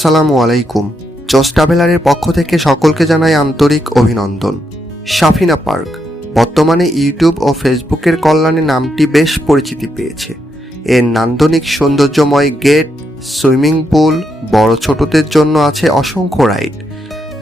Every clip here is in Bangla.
আসসালামু আলাইকুম। জস ট্রাভেলারের পক্ষ থেকে সকলকে জানাই আন্তরিক অভিনন্দন। সাফিনা পার্ক, বর্তমানে ইউটিউব ও ফেসবুকের কল্যাণে নামটি বেশ পরিচিতি পেয়েছে। এর নান্দনিক সৌন্দর্যময় গেট, সুইমিং পুল, বড় ছোটদের জন্য আছে অসংখ্য রাইড।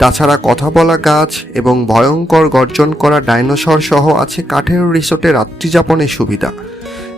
তাছাড়া কথা বলা গাছ এবং ভয়ঙ্কর গর্জন করা ডাইনোসর সহ আছে কাঠের রিসোর্টে রাত্রিযাপনের সুবিধা,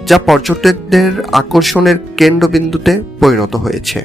যা পর্যটকদের আকর্ষণের কেন্দ্রবিন্দুতে পরিণত হয়েছে।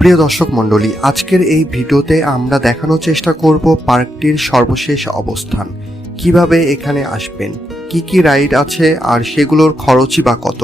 প্রিয় দর্শক মণ্ডলী, আজকের এই ভিডিওতে আমরা দেখানোর চেষ্টা করব পার্কটির সর্বশেষ অবস্থান। কীভাবে এখানে আসবেন? কি কি রাইড আছে? আর সেগুলোর খরচই বা কত?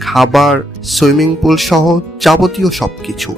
খাবার, সুইমিং পুল সহ যাবতীয় সব কিছু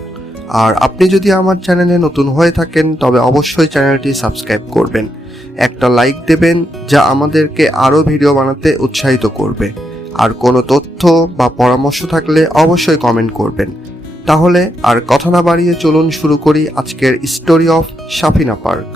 আর আপনি যদি আমার চ্যানেলে নতুন হয়ে থাকেন, তবে অবশ্যই চ্যানেলটি সাবস্ক্রাইব করবেন। একটা লাইক দেবেন, যা আমাদেরকে আরও ভিডিও বানাতে উৎসাহিত করবে। আর কোনো তথ্য বা পরামর্শ থাকলে অবশ্যই কমেন্ট করবেন। তাহলে আর কথা না বাড়িয়ে চলুন শুরু করি আজকের story of Safina park.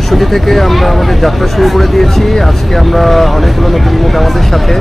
Ishwari থেকে আমরা আমাদের যাত্রা শুরু করে দিয়েছি। আজকে আমরা অনেকগুলো নতুন মুখ আমাদের সাথে।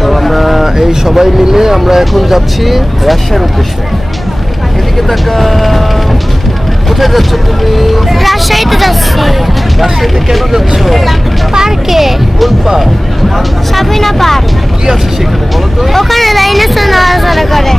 তো আমরা এই সবাই মিলে আমরা এখন যাচ্ছি রাজশাহীর উদ্দেশ্যে। এদিকে টাকা কোথায় যাচ্ছ তুমি? রাজশাহীতে যাচ্ছি। রাজশাহীতে কেন যাচ্ছ? পার্কে। কোন পার্ক? সাবিনা পার্ক। কি আছে সেখানে বলো তো? ওখানে ডাইনোসর নড়াচড়া করে।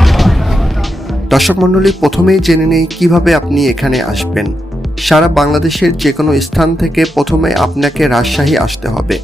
দর্শক মণ্ডলী প্রথমেই জেনে নেই কীভাবে আপনি এখানে আসবেন। সারা বাংলাদেশের যে কোনো স্থান থেকে প্রথমে আপনাকে রাজশাহী আসতে হবে।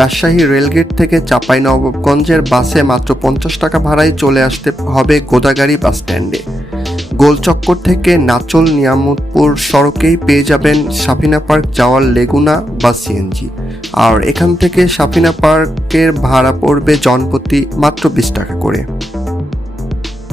রাজশাহী রেলগেট থেকে চাঁপাইনবাবগঞ্জের বাসে মাত্র পঞ্চাশ টাকা ভাড়ায় চলে আসতে হবে গোদাগাড়ি বাস স্ট্যান্ডে গোলচক্কর থেকে নাচল নিয়ামতপুর সড়কেই পেয়ে যাবেন সাফিনা পার্ক যাওয়ার লেগুনা বা সিএনজি। আর এখান থেকে সাফিনা পার্কের ভাড়া পড়বে জনপ্রতি মাত্র বিশ টাকা করে।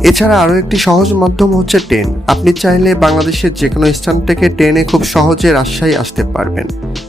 এছাড়া আরও একটি সহজ মাধ্যম হচ্ছে ট্রেন। আপনি চাইলে বাংলাদেশের যে কোনো স্থান থেকে ট্রেনে খুব সহজে রাজশাহী আসতে পারবেন।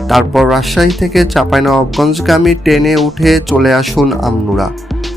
তারপর রাজশাহী থেকে চাঁপাইনবাবগঞ্জগামী ট্রেনে উঠে চলে আসুন আমনুরা।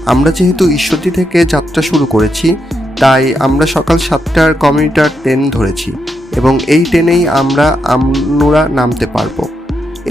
আমরা যেহেতু ঈশ্বরদী থেকে যাত্রা শুরু করেছি তাই আমরা সকাল সাতটার কমিউটার ট্রেন ধরেছি এবং এই ট্রেনেই আমরা আমনুরা নামতে পারব।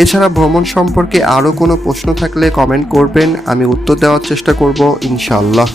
এছাড়া ভ্রমণ সম্পর্কে আরও কোনো প্রশ্ন থাকলে কমেন্ট করবেন আমি উত্তর দেওয়ার চেষ্টা করব ইনশাআল্লাহ।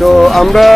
তো আমরা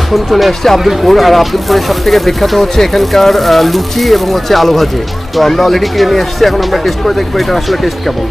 এখন চলে আসছি আব্দুলপুর আর আব্দুলপুরের সব থেকে বিখ্যাত হচ্ছে এখানকার লুচি এবং হচ্ছে আলু ভাজি। তো আমরা অলরেডি কিনে নিয়ে এসেছি এখন আমরা টেস্ট করে দেখব এটা আসলে টেস্ট কেমন।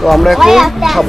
তো আমরা এখন খাব।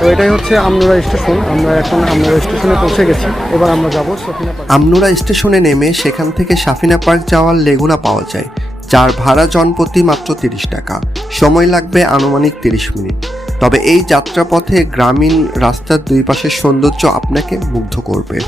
তো এটাই হচ্ছে আমনুরা স্টেশন। আমরা এখন আমনোরা স্টেশনে পৌঁছে গেছি। এবার আমরা যাব পার্ক। আমনোরা স্টেশনে নেমে সেখান থেকে সাফিনা পার্ক যাওয়ার লেগুনা পাওয়া যায়, যার ভাড়া জনপ্রতি মাত্র তিরিশ টাকা। সময় লাগবে আনুমানিক তিরিশ মিনিট। তবে এই যাত্রাপথে গ্রামীণ রাস্তার দুই পাশের সৌন্দর্য আপনাকে মুগ্ধ করবে।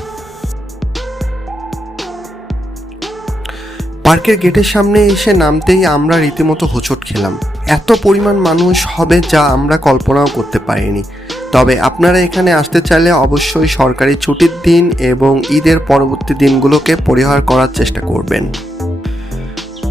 পার্কের গেটের সামনে এসে নামতেই আমরা রীতিমতো হোঁচট খেলাম। এত পরিমাণ মানুষ হবে যা আমরা কল্পনাও করতে পারিনি। তবে আপনারা এখানে আসতে চাইলে অবশ্যই সরকারি ছুটির দিন এবং ঈদের পরবর্তী দিনগুলোকে পরিহার করার চেষ্টা করবেন।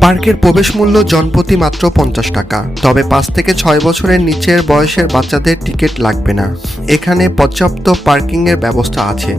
পার্কের প্রবেশ মূল্য জনপ্রতি মাত্র পঞ্চাশ টাকা। তবে পাঁচ থেকে ছয় বছরের নিচের বয়সের বাচ্চাদের টিকিট লাগবে না। এখানে পর্যাপ্ত পার্কিংয়ের ব্যবস্থা আছে।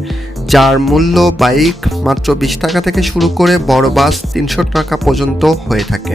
যার মূল্য বাইক মাত্র বিশ টাকা থেকে শুরু করে বড় বাস তিনশো টাকা পর্যন্ত হয়ে থাকে।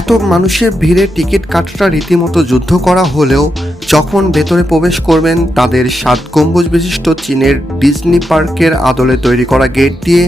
এত মানুষের ভিড়ে টিকিট কাটাটা রীতিমতো যুদ্ধ করা হলেও যখন ভেতরে প্রবেশ করবেন, তাদের সাত গম্বুজ বিশিষ্ট চীনের ডিজনি পার্কের আদলে তৈরি করা গেট দিয়ে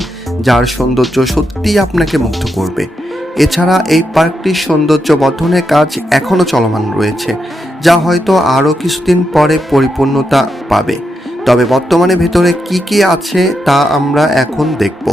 যার সৌন্দর্য সত্যিই আপনাকে মুগ্ধ করবে। এছাড়া এই পার্কটির সৌন্দর্য বর্ধনের কাজ এখনও চলমান রয়েছে, যা হয়তো আরও কিছুদিন পরে পরিপূর্ণতা পাবে। তবে বর্তমানে ভেতরে কি কি আছে তা আমরা এখন দেখব।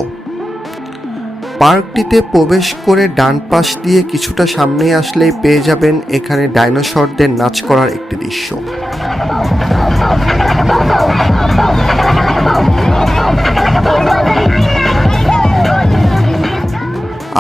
পার্কটিতে প্রবেশ করে ডান পাশ দিয়ে কিছুটা সামনে আসলেই পেয়ে যাবেন এখানে ডাইনোসরদের নাচ করার একটি দৃশ্য।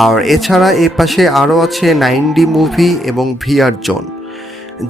আর এছাড়া এ পাশে আরও আছে নাইন ডি মুভি এবং ভিআর জোন,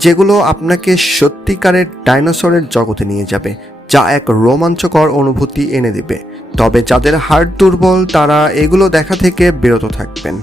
যেগুলো আপনাকে সত্যিকারের ডাইনোসরের জগতে নিয়ে যাবে। যা এক রোমাঞ্চকর অনুভূতি এনে দেবে। তবে যাদের হার্ট দুর্বল, তারা এগুলো দেখা থেকে বিরত থাকবেন।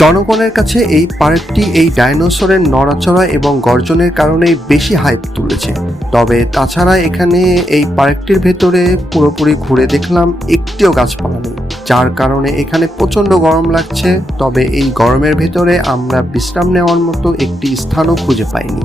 জনগণের কাছে এই পার্কটি এই ডাইনোসরের নড়াচড়া এবং গর্জনের কারণেই বেশি হাইপ তুলেছে। তবে তাছাড়া এখানে এই পার্কটির ভেতরে পুরোপুরি ঘুরে দেখলাম একটিও গাছপালা নেই যার কারণে এখানে প্রচণ্ড গরম লাগছে। তবে এই গরমের ভেতরে আমরা বিশ্রাম নেওয়ার মতো একটি স্থানও খুঁজে পাইনি.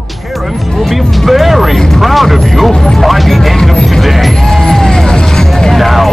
Now,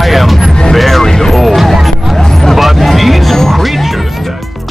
I am very old, but these creatures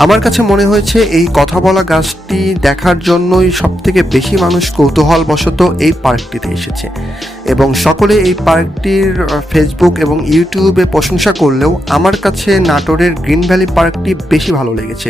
আমার কাছে মনে হয়েছে এই কথা বলা গাছটি দেখার জন্যই সব থেকে বেশি মানুষ কৌতূহলবশত এই পার্কটিতে এসেছে। এবং সকলে এই পার্কটির ফেসবুক এবং ইউটিউবে প্রশংসা করলেও আমার কাছে নাটোরের গ্রিন ভ্যালি পার্কটি বেশি ভালো লেগেছে।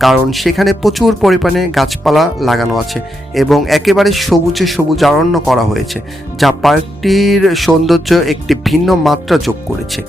কারণ সেখানে প্রচুর পরিমাণে গাছপালা লাগানো আছে এবং একেবারে সবুজে সবুজ আরণ্য করা হয়েছে, যা পার্কটির সৌন্দর্য একটি ভিন্ন মাত্রা যোগ করেছে।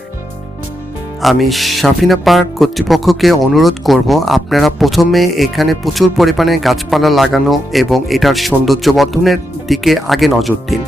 আমি সাফিনা পার্ক কর্তৃপক্ষকে অনুরোধ করব, আপনারা প্রথমে এখানে প্রচুর পরিমাণে গাছপালা লাগানো এবং এটার সৌন্দর্য বর্ধনের দিকে আগে নজর দিন।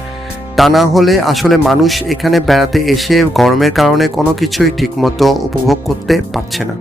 তা না হলে আসলে মানুষ এখানে বেড়াতে এসে গরমের কারণে কোনো কিছুই ঠিকমতো উপভোগ করতে পারছে না।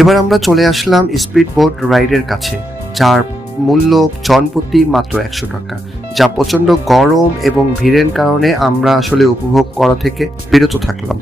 এবার আমরা চলে আসলাম স্পিড বোট রাইডের কাছে, যার মূল্য জনপ্রতি মাত্র একশো টাকা, যা প্রচণ্ড গরম এবং ভিড়ের কারণে আমরা আসলে উপভোগ করা থেকে বিরত থাকলাম।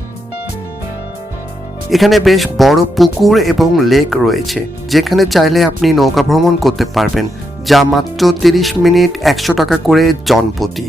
এখানে বেশ বড় পুকুর এবং লেক রয়েছে, যেখানে চাইলে আপনি নৌকা ভ্রমণ করতে পারবেন, যা মাত্র তিরিশ মিনিট একশো টাকা করে জনপ্রতি।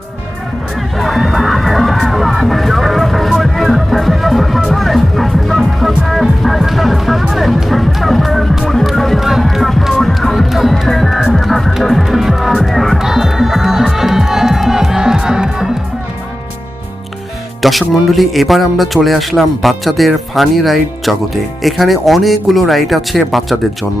দর্শক মণ্ডলী, এবার আমরা চলে আসলাম বাচ্চাদের ফানি রাইড জগতে। এখানে অনেকগুলো রাইড আছে বাচ্চাদের জন্য,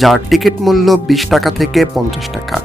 যার টিকিট মূল্য বিশ টাকা থেকে পঞ্চাশ টাকা।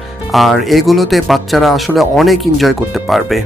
আর এগুলোতে বাচ্চারা আসলে অনেক এনজয় করতে পারবে।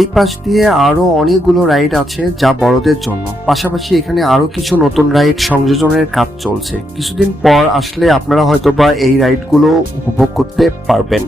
এই পাশ দিয়ে আরও অনেকগুলো রাইড আছে যা বড়দের জন্য। পাশাপাশি এখানে আরও কিছু নতুন রাইড সংযোজনের কাজ চলছে। কিছুদিন পর আসলে আপনারা হয়তোবা এই রাইডগুলো উপভোগ করতে পারবেন।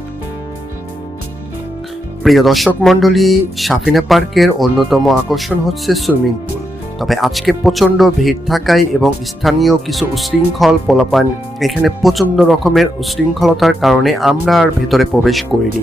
প্রিয় দর্শক মণ্ডলী, সাফিনা পার্কের অন্যতম আকর্ষণ হচ্ছে সুইমিং পুল। তবে আজকে প্রচণ্ড ভিড় থাকায় এবং স্থানীয় কিছু উশৃঙ্খল পোলাপান এখানে প্রচণ্ড রকমের উশৃঙ্খলতার কারণে আমরা আর ভেতরে প্রবেশ করিনি।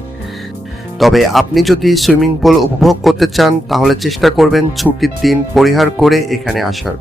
তবে আপনি যদি সুইমিং পুল উপভোগ করতে চান, তাহলে চেষ্টা করবেন ছুটির দিন পরিহার করে এখানে আসার।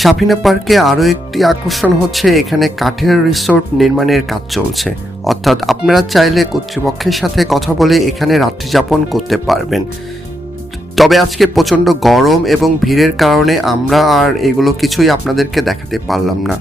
সাফিনা পার্কে আরও একটি আকর্ষণ হচ্ছে, এখানে কাঠের রিসোর্ট নির্মাণের কাজ চলছে। অর্থাৎ আপনারা চাইলে কর্তৃপক্ষের সাথে কথা বলে এখানে রাত্রিযাপন করতে পারবেন। তবে আজকে প্রচণ্ড গরম এবং ভিড়ের কারণে আমরা আর এগুলো কিছুই আপনাদেরকে দেখাতে পারলাম না।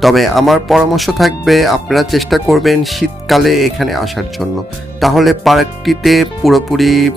তবে আমার পরামর্শ থাকবে, আপনারা চেষ্টা করবেন শীতকালে এখানে আসার জন্য। তাহলে পার্কটিতে পুরোপুরি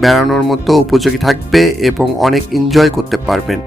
বেড়ানোর মতো উপযোগী থাকবে এবং অনেক এনজয় করতে পারবেন।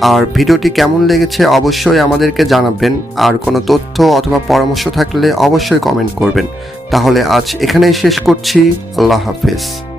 আর ভিডিওটি কেমন লেগেছে অবশ্যই আমাদেরকে জানাবেন। আর কোনো তথ্য অথবা পরামর্শ থাকলে অবশ্যই কমেন্ট করবেন। তাহলে আজ এখানেই শেষ করছি। আল্লাহ হাফেজ।